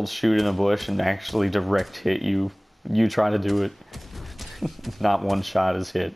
people shoot in a bush and actually direct hit you, you try to do it. Not one shot is hit.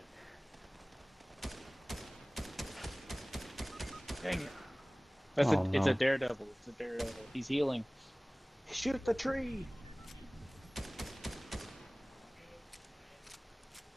Dang it. That's Oh, a, It's a daredevil. It's a daredevil. He's healing. Shoot the tree.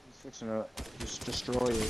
He's fixing to just destroy you.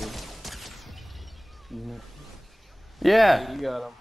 Yeah. You got him.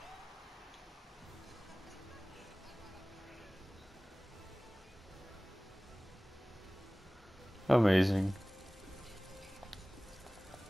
Amazing.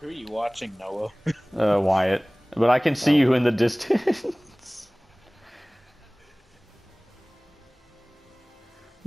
Who are you watching, Noah? Uh, Wyatt. But I can see you in the distance.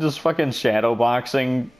Just fucking shadow boxing.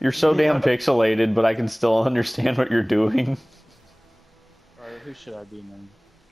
You're so damn pixelated, but I can still understand what you're doing. Alright, who should I be?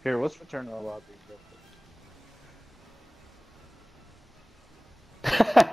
Here, let's return to our lobby real quick.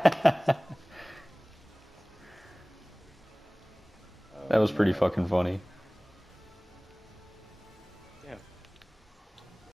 That was pretty fucking funny.